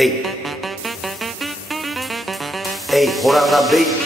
에이 에이 호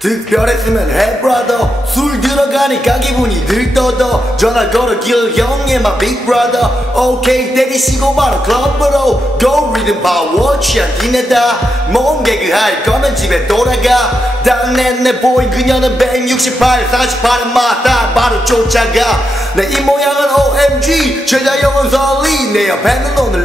특별했으면 해 brother. 술 들어가니까 기분이 들떠더 전화 걸었길 형님아 big brother. 오케이 때리시고 바로 클럽으로. Go 리듬 파워 취한 니네다. 몸 개그 할 거면 집에 돌아가. 당내 내 보인 그녀는 168 48은 맞다 바로 쫓아가. 내 이 모양은 OMG 최자 영혼 설리. 내 옆에는 오늘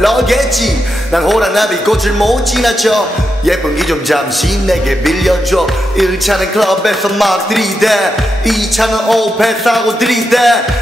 너겠지. 난 호랑나비 꽃을 못 지나쳐 예쁜 기좀 잠시 내게 빌려줘. 1차는 클럽에서 막 들이대. 2차는 오페 사고 들이대.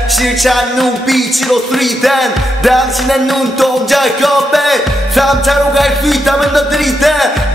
실찬 눈빛으로 쓰리댄 당신의 눈동자에 겁에. 3차로 갈 수 있다면 너 들이대.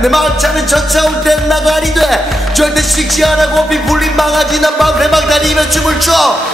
내 막차는 젖차올 땐 나가리 돼. 절대 식지 않아 고삐 풀린 망아지. 난 밤새 막 다니며 춤을 춰.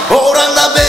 오랑나비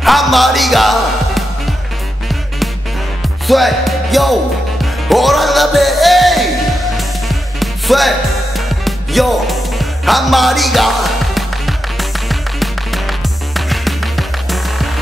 한 마리가 Swag, yo, 오랑나비, 에이 Swag, yo, 한 마리가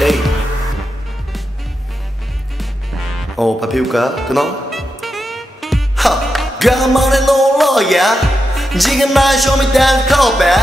에이 어, 밥 피울까? 끊어? 하, 간만에 놀러야 지금 난 쇼미 댄스 클럽에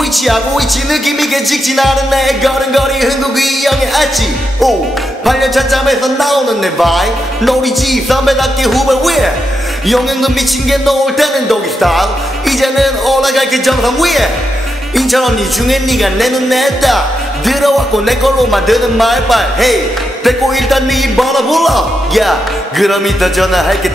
위치하고 위치 느낌이 게 직진 않은 내 걸음걸이 흥국이 형의 아치 오 8년차 잠에서 나오는 내 바이 놀이지 선배답게 후배 위에 영양은 미친 게놀 때는 독일 스타일. 이제는 올라갈게 정상 위에. 인천 언니 중에 네가 내눈 냈다 들어왔고 내 걸로 만드는 말빨. 헤이 됐고 일단 네 번호 불러. 야 그럼 이따 전화할게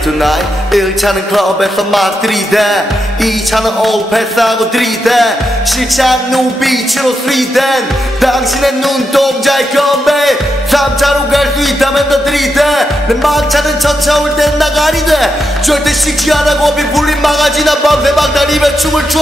tonight. 1차는 클럽에서 막 들이대. 2차는 올패스하고 들이대. 실찬 눈빛으로 쓰리댄. 당신의 눈동자에 건배 3차로 갈 수 있다면 더 들이대 내 막차는 첫차 올땐 나가리 돼 절대 식지 않아 고비 불린 망아지나 밤새 막 다니며 춤을 춰.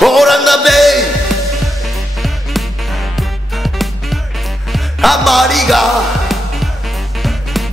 오랑나비 한 마리가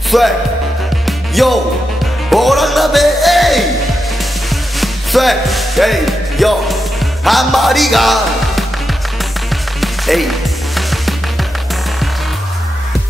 swag yo 호랑나비 에이 swag 에이 yo 한 마리가 에이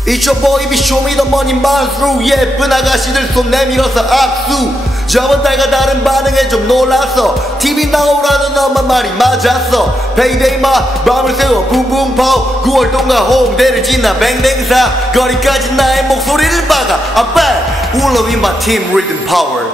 It's your Boi B show me the money 만수르 예쁜 아가씨들 손 내밀어서 악수. 저번 달과 다른 반응에 좀 놀랐어 TV 나오라는 엄마 말이 맞았어. payday 마 밤을 새워 붐붐파워 9월 동안 홍대를 지나 뱅뱅사거리까지 나의 목소리를 박아. back All of my team rhythm power.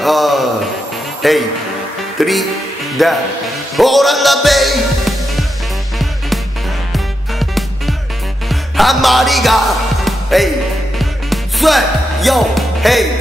아 헤이 드리 다. 오랑나 베이 한 마리 가 에이 swag yo. Hey.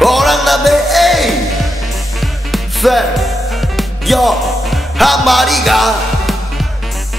오랑나비 에이 swag yo. 한 마리 가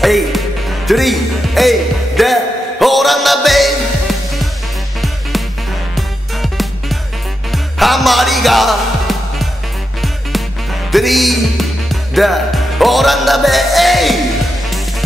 에이 드리 에이 네 오랑나비 한 마리 가 드리 네 오랑나비 에이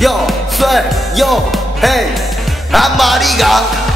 yo. Swag yo. Hey. 한 마리가